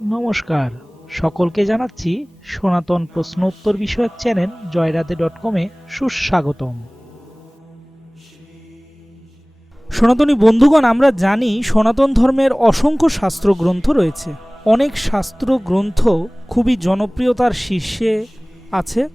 নমস্কার। সকলকে জানাচ্ছি সনাতন প্রশ্ন উত্তর বিষয়ক চ্যানেল জয়রাধে ডট কমে সুস্বাগতম। সনাতনী বন্ধুগণ, আমরা জানি সনাতন ধর্মের অসংখ্য শাস্ত্র গ্রন্থ রয়েছে। অনেক শাস্ত্র গ্রন্থ খুবই জনপ্রিয়তার শীর্ষে আছে।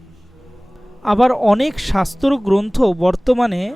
আবার অনেক শাস্ত্র গ্রন্থ বর্তমানে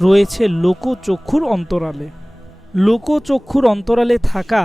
রয়েছে লোকচক্ষুর অন্তরালে। লোকচক্ষুর অন্তরালে থাকা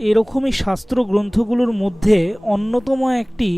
এরকমই শাস্ত্র গ্রন্থগুলোর মধ্যে অন্যতম একটি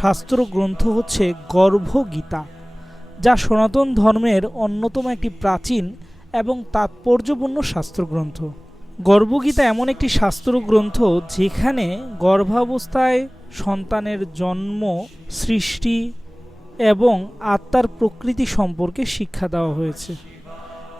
শাস্ত্র গ্রন্থ হচ্ছে গর্ভগীতা, যা সনাতন ধর্মের অন্যতম একটি প্রাচীন এবং তাৎপর্যপূর্ণ শাস্ত্রগ্রন্থ। গর্ভগীতা এমন একটি শাস্ত্র গ্রন্থ যেখানে গর্ভাবস্থায় সন্তানের জন্ম, সৃষ্টি এবং আত্মার প্রকৃতি সম্পর্কে শিক্ষা দেওয়া হয়েছে।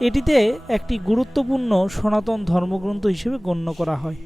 এটিতে একটি গুরুত্বপূর্ণ সনাতন ধর্মগ্রন্থ হিসেবে গণ্য করা হয়।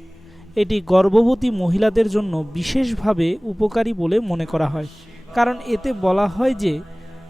এটি গর্ভবতী মহিলাদের জন্য বিশেষভাবে উপকারী বলে মনে করা হয়। কারণ এতে বলা হয় যে,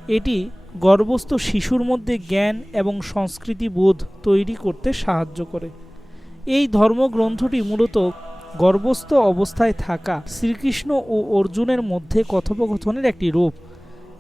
এটি গর্ভস্থ শিশুর মধ্যে জ্ঞান এবং সংস্কৃতি বোধ তৈরি করতে সাহায্য করে। এই ধর্মগ্রন্থটি মূলত গর্ভস্থ অবস্থায় থাকা শ্রীকৃষ্ণ ও অর্জুনের মধ্যে কথোপকথনের একটি রূপ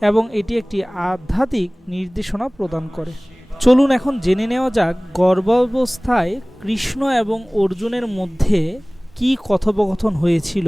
এবং এটি একটি আধ্যাত্মিক নির্দেশনা প্রদান করে। চলুন এখন জেনে নেওয়া যাক গর্ভাবস্থায় কৃষ্ণ এবং অর্জুনের মধ্যে কি কথোপকথন হয়েছিল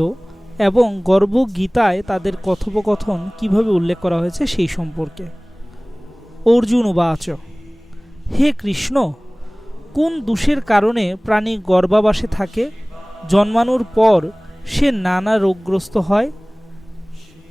এবং গর্ভগীতায় তাদের কথোপকথন কীভাবে উল্লেখ করা হয়েছে সেই সম্পর্কে? অর্জুন উবাচ, হে কৃষ্ণ, কোন দোষের কারণে প্রাণী গর্ভাবাসে থাকে? জন্মানোর পর সে নানা রোগগ্রস্ত হয়,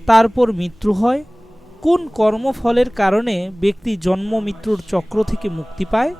তারপর মৃত্যু হয়। কোন কর্মফলের কারণে ব্যক্তি জন্ম মৃত্যুর চক্র থেকে মুক্তি পায়?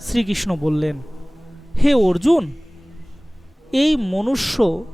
শ্রীকৃষ্ণ বললেন, হে অর্জুন এই মনুষ্য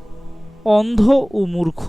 অন্ধ ও মূর্খ।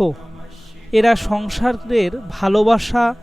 এরা সংসারের ভালোবাসা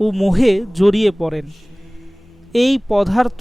ও মোহে জড়িয়ে পড়েন। এই পদার্থ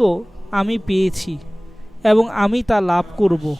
আমি পেয়েছি এবং আমি তা লাভ করব।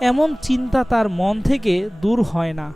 এমন চিন্তা তার মন থেকে দূর হয় না।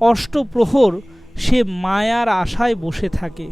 অষ্টপ্রহর সে মায়ার আশায় বসে থাকে।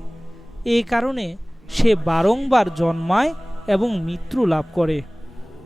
এই কারণে সে বারংবার জন্মায় এবং মৃত্যু লাভ করে।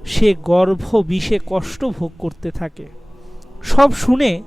সে গর্ভ বিষে কষ্ট ভোগ করতে থাকে। সব শুনে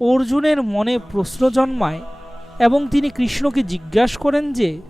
অর্জুনের মনে প্রশ্ন জন্মায় এবং তিনি কৃষ্ণকে জিজ্ঞাসা করেন যে,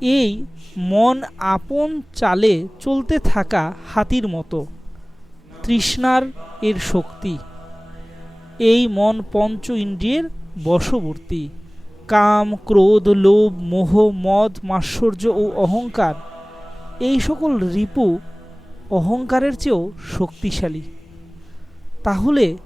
এই মন আপন চালে চলতে থাকা হাতির মতো, তৃষ্ণার এর শক্তি, এই মন পঞ্চ ইন্দ্রিয়ের বশবর্তী, কাম, ক্রোধ, লোভ, মোহ, মদ, মাৎসর্য ও অহংকার, এই সকল রিপু অহংকারের চেয়েও শক্তিশালী। তাহলে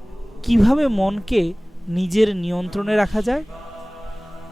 কীভাবে মনকে নিজের নিয়ন্ত্রণে রাখা যায়?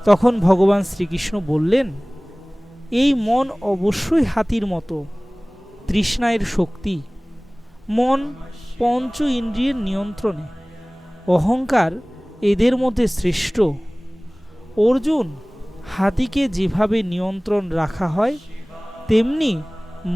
তখন ভগবান শ্রীকৃষ্ণ বললেন, এই মন অবশ্যই হাতির মতো তৃষ্ণায়ের শক্তি। মন পঞ্চ ইন্দ্রিয়ের নিয়ন্ত্রণে, অহংকার এদের মধ্যে শ্রেষ্ঠ। অর্জুন হাতিকে যেভাবে নিয়ন্ত্রণ রাখা হয়, তেমনি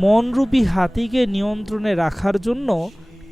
মনরূপী হাতিকে নিয়ন্ত্রণে রাখার জন্য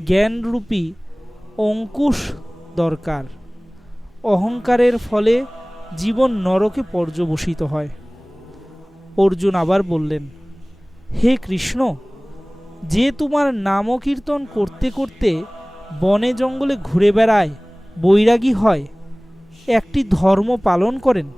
জ্ঞানরূপী অঙ্কুশ দরকার। অহংকারের ফলে জীবন নরকে পর্যবসিত হয়। অর্জুন আবার বললেন, হে কৃষ্ণ, যে তোমার নামকীর্তন করতে করতে বনে জঙ্গলে ঘুরে বেড়ায়, বৈরাগী হয়, একটি ধর্ম পালন করেন,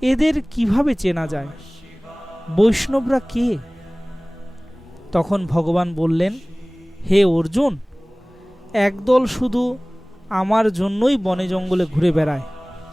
এদের কীভাবে চেনা যায়? বৈষ্ণবরা কে? তখন ভগবান বললেন, হে অর্জুন একদল শুধু আমার জন্যই বনে জঙ্গলে ঘুরে বেড়ায়,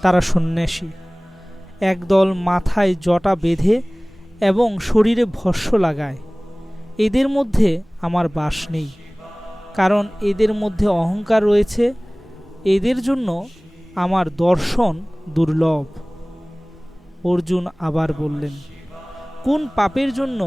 তারা সন্ন্যাসী। একদল মাথায় জটা বেঁধে এবং শরীরে ভস্য লাগায়। এদের মধ্যে আমার বাস নেই, কারণ এদের মধ্যে অহংকার রয়েছে। এদের জন্য আমার দর্শন দুর্লভ। অর্জুন আবার বললেন, কোন পাপের জন্য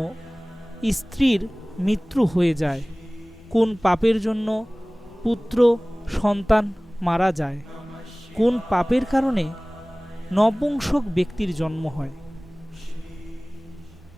স্ত্রীর মৃত্যু হয়ে যায়? কোন পাপের জন্য পুত্র, সন্তান মারা যায়। কোন পাপের কারণে নপুংসক ব্যক্তির জন্ম হয়?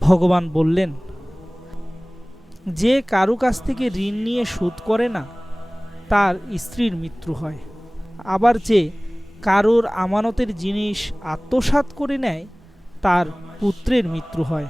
ভগবান বললেন, যে কারও কাছ থেকে ঋণ নিয়ে শোধ করে না, তার স্ত্রীর মৃত্যু হয়। আবার যে কারোর আমানতের জিনিস আত্মসাৎ করে নেয়, তার পুত্রের মৃত্যু হয়।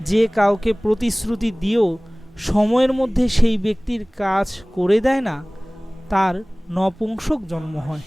যে কাউকে প্রতিশ্রুতি দিয়েও সময়ের মধ্যে সেই ব্যক্তির কাজ করে দেয় না, তার নপুংসক জন্ম হয়।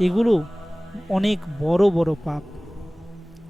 এগুলো অনেক বড় বড় পাপ।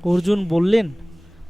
অর্জুন বললেন,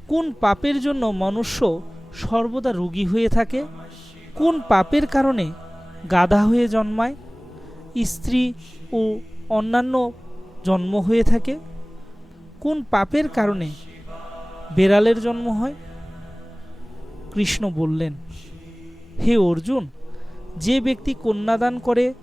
কোন পাপের জন্য মনুষ্য সর্বদা রোগী হয়ে থাকে? কোন পাপের কারণে গাধা হয়ে জন্মায়? স্ত্রী ও অন্যান্য জন্ম হয়ে থাকে? কোন পাপের কারণে বেড়ালের জন্ম হয়? কৃষ্ণ বললেন, হে অর্জুন, যে ব্যক্তি কন্যাদান করে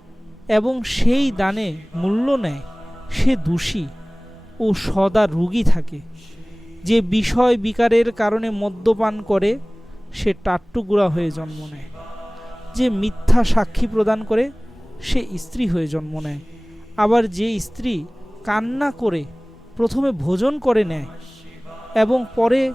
এবং সেই দানে মূল্য নেয়, সে দোষী ও সদা রোগী থাকে। যে বিষয় বিকারের কারণে মদ্যপান করে, সে টাট্টুগুড়া হয়ে জন্ম নেয়। যে মিথ্যা সাক্ষী প্রদান করে, সে স্ত্রী হয়ে জন্ম নেয়। আবার যে স্ত্রী কান্না করে, প্রথমে ভোজন করে নেয় এবং পরে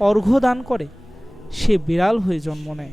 অর্ঘ্য দান করে সে বিড়াল হয়ে জন্ম নেয়।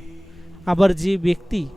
আবার যে ব্যক্তি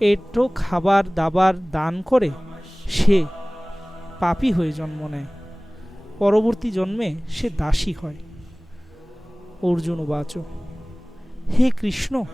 এটো খাবার দাবার দান করে, সে পাপি হয়ে জন্ম নেয়। পরবর্তী জন্মে সে দাসী হয়। অর্জুন বাচ হে কৃষ্ণ,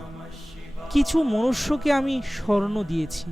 কিছু মনুষ্যকে আমি স্বর্ণ দিয়েছি।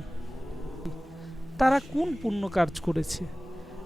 তারা কোন পুণ্য কাজ করেছে?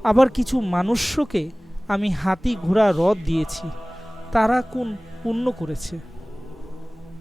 আবার কিছু মানুষ্যকে আমি হাতি ঘোড়া রথ দিয়েছি। তারা কোন পুণ্য করেছে?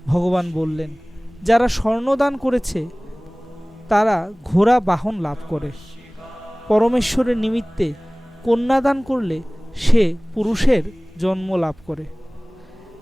ভগবান বললেন, যারা স্বর্ণদান করেছে, তারা ঘোড়া বাহন লাভ করে। পরমেশ্বরের নিমিত্তে কন্যাদান করলে সে পুরুষের জন্ম লাভ করে।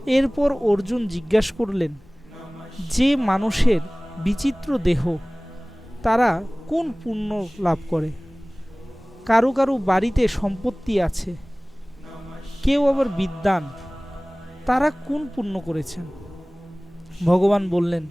এরপর অর্জুন জিজ্ঞাসা করলেন, যে মানুষের বিচিত্র দেহ, তারা কোন পুণ্য লাভ করে? কারও কারও বাড়িতে সম্পত্তি আছে, কেউ আবার বিদ্যান, তারা কোন পুণ্য করেছেন? ভগবান বললেন,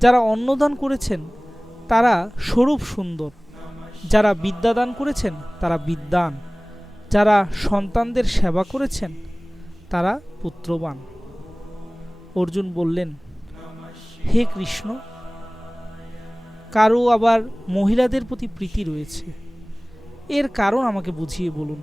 যারা অন্নদান করেছেন, তারা স্বরূপ সুন্দর। যারা বিদ্যাদান করেছেন, তারা বিদ্যান। যারা সন্তানদের সেবা করেছেন, তারা পুত্রবান। অর্জুন বললেন, হে কৃষ্ণ, কারও আবার মহিলাদের প্রতি প্রীতি রয়েছে। এর কারণ আমাকে বুঝিয়ে বলুন।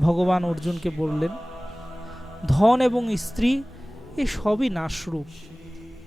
ভগবান অর্জুনকে বললেন, ধন এবং স্ত্রী এ সবই নাশরূপ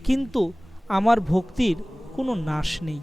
কিন্তু আমার ভক্তির কোনো নাশ নেই।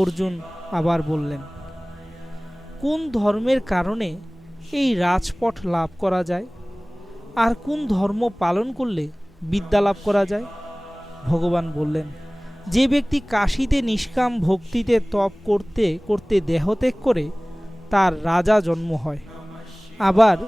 অর্জুন আবার বললেন, কোন ধর্মের কারণে এই রাজপথ লাভ করা যায়? আর কোন ধর্ম পালন করলে বিদ্যা লাভ করা যায়? ভগবান বললেন, যে ব্যক্তি কাশিতে নিষ্কাম ভক্তিতে তপ করতে করতে দেহত্যাগ করে, তার রাজা জন্ম হয়। আবার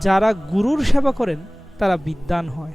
যারা গুরুর সেবা করেন তারা বিদ্যান হয়।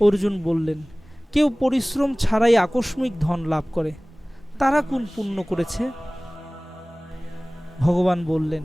অর্জুন বললেন, কেউ পরিশ্রম ছাড়াই আকস্মিক ধন লাভ করে। তারা কোন পুণ্য করেছে? ভগবান বললেন,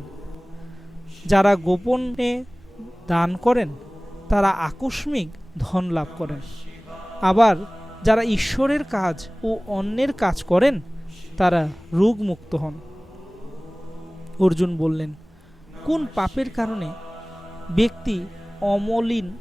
যারা গোপনে দান করেন, তারা আকস্মিক ধন লাভ করেন। আবার যারা ঈশ্বরের কাজ ও অন্যের কাজ করেন, তারা রোগমুক্ত হন। অর্জুন বললেন, কোন পাপের কারণে ব্যক্তি অমলিন,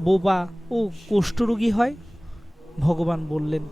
বোবা ও কুষ্ঠরোগী হয়? ভগবান বললেন,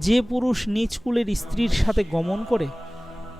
যে পুরুষ নিজ কুলের স্ত্রীর সাথে গমন করে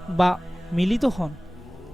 বা মিলিত হন,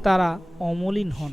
তারা অমলিন হন।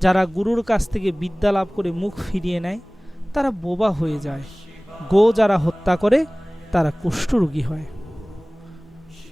যারা গুরুর কাছ থেকে বিদ্যা লাভ করে মুখ ফিরিয়ে নেয়, তারা বোবা হয়ে যায়। গো যারা হত্যা করে, তারা কুষ্ঠরোগী হয়।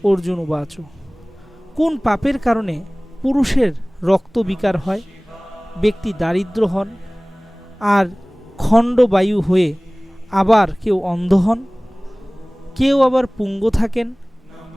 অর্জুন উবাচ, কোন পাপের কারণে পুরুষের রক্ত বিকার হয়? ব্যক্তি দারিদ্র হন আর খণ্ডবায়ু হয়ে আবার কেউ অন্ধ হন? কেউ আবার পুঙ্গ থাকেন?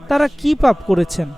তারা কি পাপ করেছেন?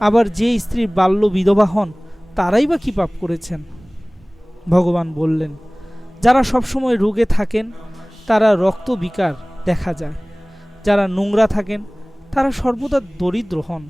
আবার যে স্ত্রীর বাল্য বিধবা হন, তারাই বা কি পাপ করেছেন? ভগবান বললেন, যারা সবসময় রোগে থাকেন, তারা রক্ত বিকার দেখা যায়। যারা নোংরা থাকেন, তারা সর্বদা দরিদ্র হন।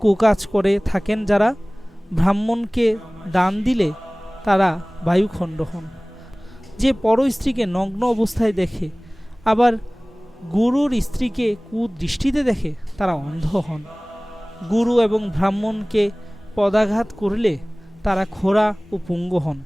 কুকাজ করে থাকেন যারা, ব্রাহ্মণকে দান দিলে তারা বায়ুখণ্ড হন। যে পর স্ত্রীকে নগ্ন অবস্থায় দেখে, আবার গুরুর স্ত্রীকে কুদৃষ্টিতে দেখে, তারা অন্ধ হন। গুরু এবং ব্রাহ্মণকে পদাঘাত করলে তারা খোরা ও পুঙ্গ হন।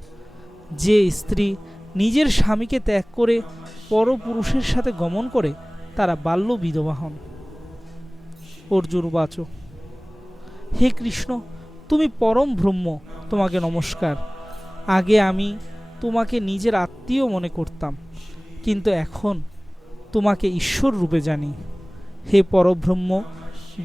যে স্ত্রী নিজের স্বামীকে ত্যাগ করে পরপুরুষের সাথে গমন করে, তারা বাল্য বিধবা হন। অর্জুন বাচ, হে কৃষ্ণ, তুমি পরম ব্রহ্ম, তোমাকে নমস্কার। আগে আমি তোমাকে নিজের আত্মীয় মনে করতাম। কিন্তু এখন তোমাকে ঈশ্বর রূপে জানি। হে পরব্রহ্ম,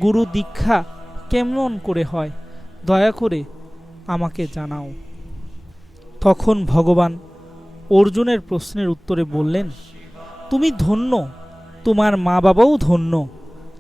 গুরু দীক্ষা কেমন করে হয়, দয়া করে আমাকে জানাও। তখন ভগবান অর্জুনের প্রশ্নের উত্তরে বললেন, তুমি ধন্য, তোমার মা বাবাও ধন্য,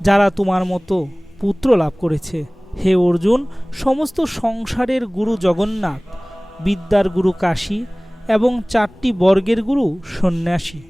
যারা তোমার মতো পুত্র লাভ করেছে। হে অর্জুন, সমস্ত সংসারের গুরু জগন্নাথ, বিদ্যার গুরু কাশী এবং চারটি বর্গের গুরু সন্ন্যাসী,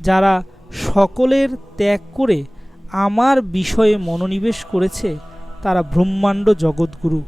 যারা সকলের ত্যাগ করে আমার বিষয়ে মনোনিবেশ করেছে, তারা ব্রহ্মাণ্ড জগৎগুরু।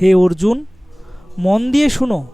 হে অর্জুন, মন দিয়ে শুনো,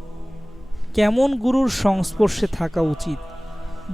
কেমন গুরুর সংস্পর্শে থাকা উচিত।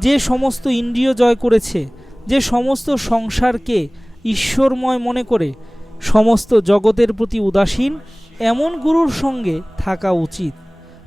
যে সমস্ত ইন্দ্রিয় জয় করেছে, যে সমস্ত সংসারকে ঈশ্বরময় মনে করে, সমস্ত জগতের প্রতি উদাসীন, এমন গুরুর সঙ্গে থাকা উচিত।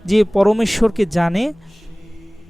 যে পরমেশ্বরকে জানে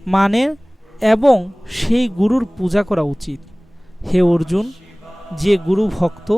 মানে এবং সেই গুরুর পূজা করা উচিত। হে অর্জুন, যে গুরু ভক্ত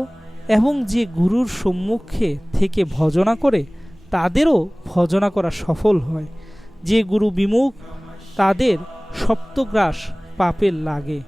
এবং যে গুরুর সম্মুখে থেকে ভজনা করে, তাদেরও ভজনা করা সফল হয়। যে গুরু বিমুখ, তাদের সপ্তগ্রাস পাপের লাগে।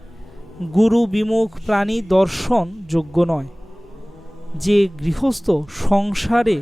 গুরু বিমুখ প্রাণী দর্শন যোগ্য নয়। যে গৃহস্থ সংসারে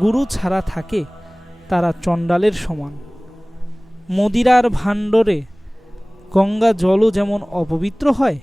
গুরু ছাড়া থাকে তারা চণ্ডালের সমান। মদিরার ভাণ্ডরে গঙ্গা জলও যেমন অপবিত্র হয়,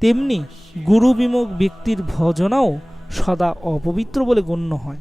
তেমনি গুরুবিমুখ ব্যক্তির ভজনাও সদা অপবিত্র বলে গণ্য হয়।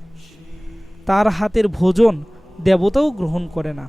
তার হাতের ভোজন দেবতাও গ্রহণ করে না।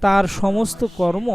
তার সমস্ত কর্ম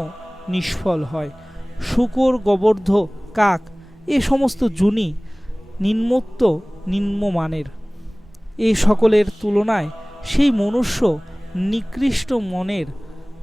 নিষ্ফল হয়। শুকর, গোবর্ধ, কাক, এ সমস্ত জুনি নিম্নোক্ত নিম্নমানের। এ সকলের তুলনায় সেই মনুষ্য নিকৃষ্ট মনের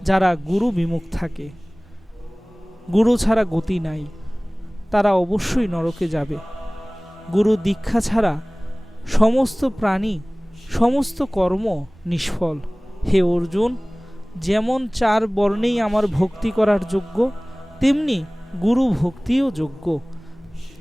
যারা গুরু বিমুখ থাকে। গুরু ছাড়া গতি নাই, তারা অবশ্যই নরকে যাবে। গুরু দীক্ষা ছাড়া সমস্ত প্রাণী, সমস্ত কর্ম নিষ্ফল। হে অর্জুন, যেমন চার বর্ণেই আমার ভক্তি করার যোগ্য, তেমনি গুরু ভক্তিও যোগ্য।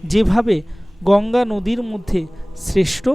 যেভাবে গঙ্গা নদীর মধ্যে শ্রেষ্ঠ,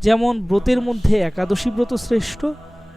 যেমন ব্রতের মধ্যে একাদশী ব্রত শ্রেষ্ঠ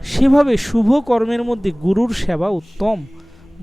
সেভাবে শুভ কর্মের মধ্যে গুরুর সেবা উত্তম।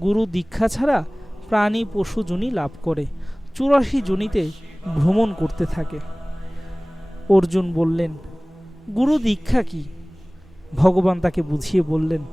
গুরু দীক্ষা ছাড়া প্রাণী পশু জনি লাভ করে, চুরাশি জনিতে ভ্রমণ করতে থাকে। অর্জুন বললেন, গুরু দীক্ষা কি? ভগবান তাকে বুঝিয়ে বললেন,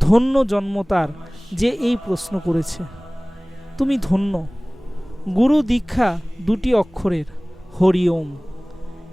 ধন্য জন্ম তার যে এই প্রশ্ন করেছে। তুমি ধন্য। গুরু দীক্ষা দুটি অক্ষরের হরিওম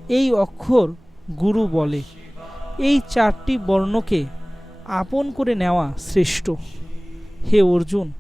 এই অক্ষর গুরু বলে। এই চারটি বর্ণকে আপন করে নেওয়া শ্রেষ্ঠ। হে অর্জুন,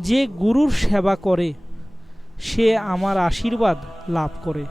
যে গুরুর সেবা করে, সে আমার আশীর্বাদ লাভ করে।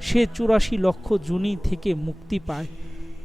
সে চুরাশি লক্ষ জুনি থেকে মুক্তি পায়,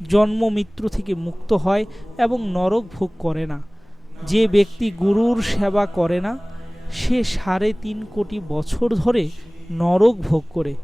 জন্ম মৃত্যু থেকে মুক্ত হয় এবং নরক ভোগ করে না। যে ব্যক্তি গুরুর সেবা করে না, সে সাড়ে তিন কোটি বছর ধরে নরক ভোগ করে।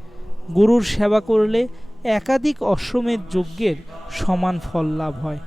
গুরুর সেবা করলে একাধিক অশ্বমেধ যজ্ঞের সমান ফল লাভ হয়।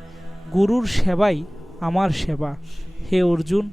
গুরুর সেবাই আমার সেবা। হে অর্জুন,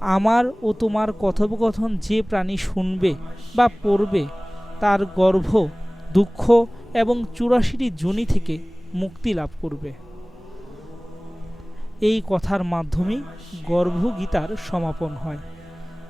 আমার ও তোমার কথোপকথন যে প্রাণী শুনবে বা পড়বে, তার গর্ভ, দুঃখ এবং চুরাশিটি জনি থেকে মুক্তি লাভ করবে। এই কথার মাধ্যমেই গর্ভগীতার সমাপন হয়।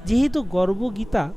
যেহেতু গর্ভগীতা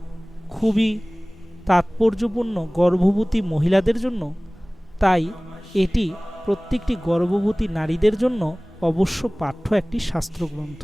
খুবই তাৎপর্যপূর্ণ গর্ভবতী মহিলাদের জন্য, তাই এটি প্রত্যেকটি গর্ভবতী নারীদের জন্য অবশ্য পাঠ্য একটি শাস্ত্রগ্রন্থ।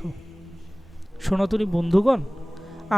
সনাতনী বন্ধুগণ,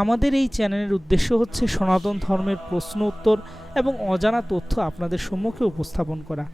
আমাদের এই চ্যানেলের উদ্দেশ্য হচ্ছে সনাতন ধর্মের প্রশ্ন উত্তর এবং অজানা তথ্য আপনাদের সম্মুখে উপস্থাপন করা।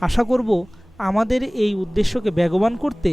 আশা করব আমাদের এই উদ্দেশ্যকে বেগবান করতে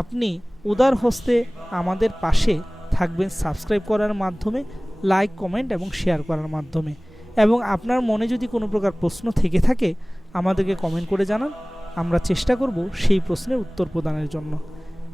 আপনি উদার হস্তে আমাদের পাশে থাকবেন সাবস্ক্রাইব করার মাধ্যমে লাইক কমেন্ট এবং শেয়ার করার মাধ্যমে। এবং আপনার মনে যদি কোনো প্রকার প্রশ্ন থেকে থাকে, আমাদেরকে কমেন্ট করে জানান। আমরা চেষ্টা করব সেই প্রশ্নের উত্তর প্রদানের জন্য।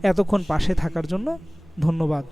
এতক্ষণ পাশে থাকার জন্য ধন্যবাদ।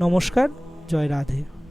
নমস্কার, জয় রাধে।